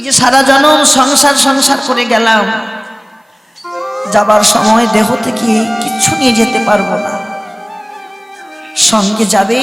এই যে সারা জনম সংসার সংসার করে গেলাম। যাবার সময় দেহ থেকে কিচ্ছু নিয়ে যেতে পারব না। সঙ্গে যাবে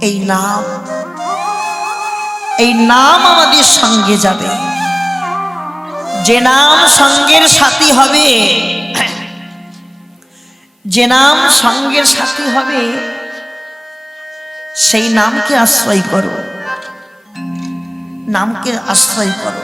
এই নাম। এই নাম আমাদের সঙ্গে যাবে। যে নাম সঙ্গের সাথী হবে, যে নাম সঙ্গের সাথী হবে, সেই নামকে আশ্রয় করো। নামকে আশ্রয় করো।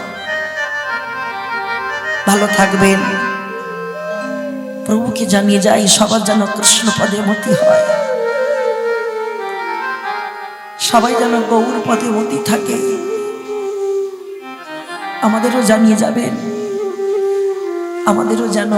ভালো থাকবেন। প্রভুকে জানিয়ে যাই, সবার যেন কৃষ্ণ পদে মতি হয়। সবাই যেন গৌর পদে মতি থাকে। আমাদেরও জানিয়ে যাবেন, আমাদেরও যেন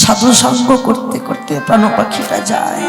সাধু সঙ্গ করতে করতে প্রাণ পাখিটা যায়।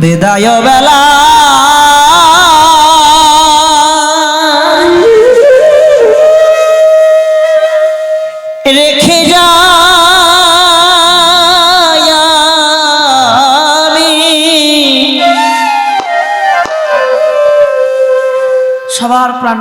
বেদায় বেলা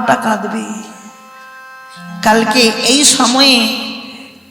সবার কাঁদবে কালকে এই সময়ে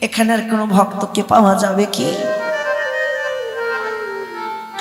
এখানের কোনো ভক্তকে পাওয়া যাবে কি?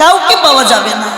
কাউকে পাওয়া যাবে না।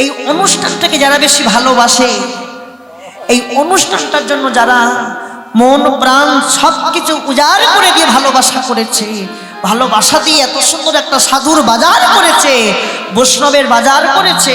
এই অনুষ্ঠানটাকে যারা বেশি ভালোবাসে, এই অনুষ্ঠানটার জন্য যারা মন প্রাণ সব কিছু উজাড় করে দিয়ে ভালোবাসা করেছে, ভালোবাসা দিয়ে এত সুন্দর একটা সাধুর বাজার করেছে, বৈষ্ণবের বাজার করেছে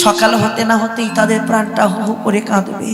সকাল হতে না হতেই তাদের প্রাণটা হু হু করে কাঁদবে।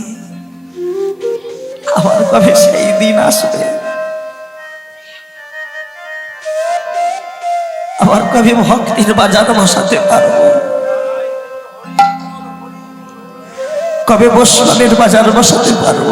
আবার কবে সেই দিন আসবে? আবার কবে ভক্তির বাজার বসাতে পারব? কবে বৈষ্ণবের বাজার বসাতে পারব?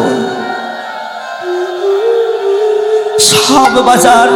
সব বাজার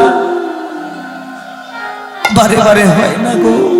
বারে বারে হয় না গো।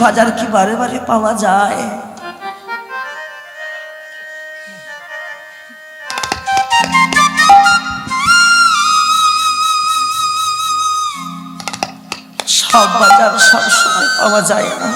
বাজার কি বারে বারে পাওয়া যায়? সব বাজার সব সময় পাওয়া যায় না।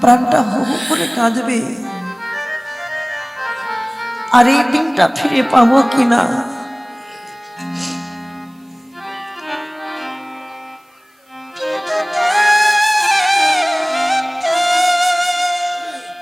প্রাণটা হু হু করে কাঁদবে। আর এই দিনটা ফিরে পাবো কিনা?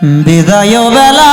বিদায় বেলা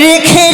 রেখে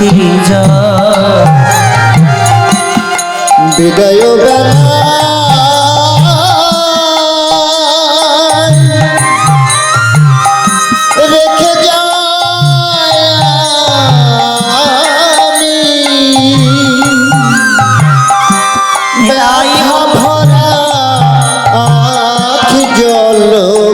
আখি জল বিদায় বেলা।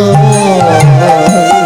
আখি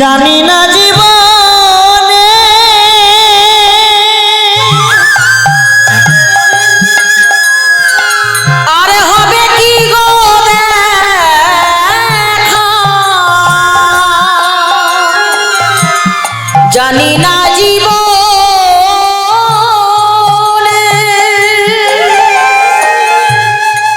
জানি না জীবনে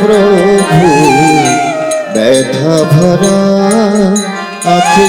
প্রভু ব্যথা ভরা আখি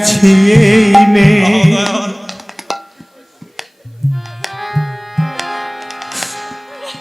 আছি এই নেই।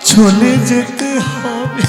চলে যেতে হবে।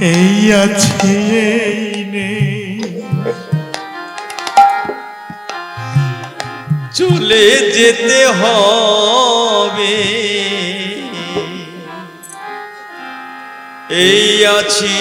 এই আছে এই নেই। চলে যেতে হবে। এই আছি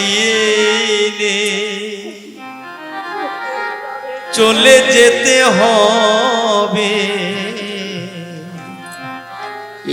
চলে যেতে হবে।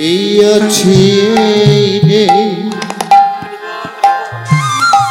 এই আছি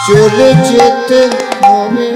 চলে যেতে হবে।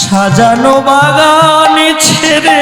সাজানো বাগান ছেড়ে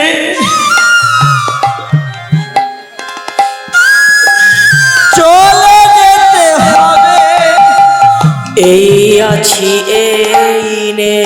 আছি এই নে।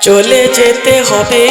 চলে যেতে হবে।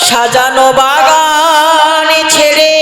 সাজানো বাগান ছেড়ে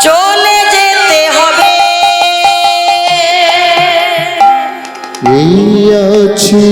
চলে যেতে হবে। এই আছি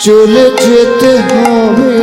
চলে যেতে হবে।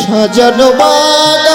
সাজানো বাগান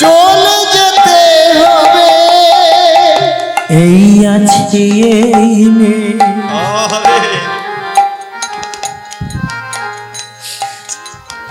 চলে যেতে হবে। এই আছি এই নেই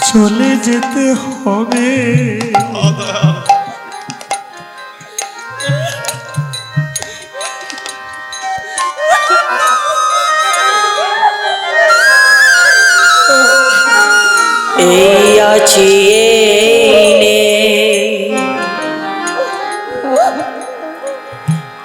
চলে যেতে হবে। এই আছি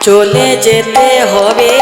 চলে যেতে হবে।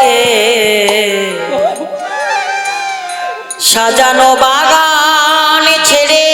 সাজানো বাগান ছেড়ে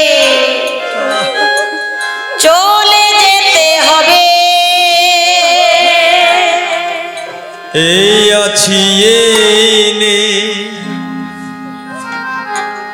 চলে যেতে হবে। এই আছি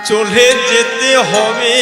চলে যেতে হবে।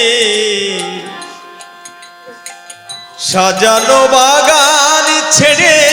সাজানো বাগান ছেড়ে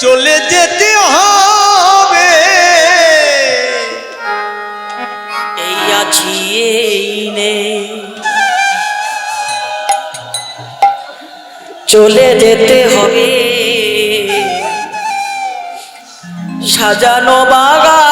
চলে যেতে হবে। এই আছি এই চলে যেতে হবে। সাজানো বাগান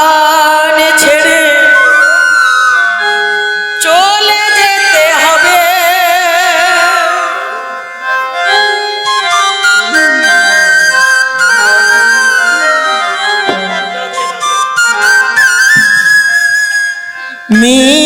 你。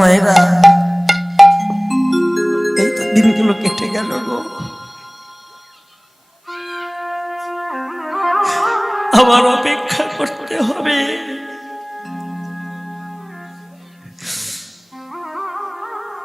মায়েরা। এই তো দিনগুলো কেটে গেল গো। আবার অপেক্ষা করতে হবে।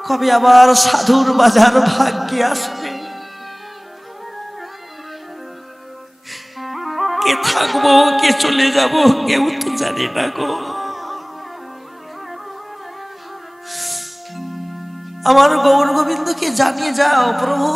কবে আবার সাধুর বাজার ভাগ্যে আসবে? কে থাকব, কে চলে যাব, কেউ তো জানি না গো। আমার গৌর গোবিন্দকে জানিয়ে যাও প্রভু।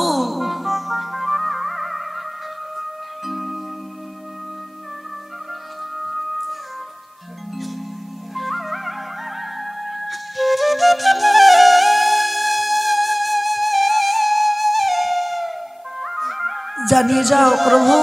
জানিয়ে যাও প্রভু।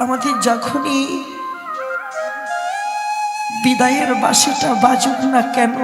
আমাদের যখনই বিদায়ের বাসিটা বাজুক না কেন?